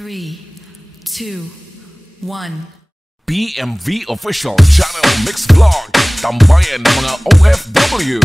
Three, two, one. PMV Official Channel Mix blog. Tambayan mga OFW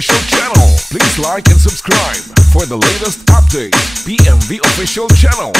Official channel. Please like and subscribe for the latest updates. PMV Official channel.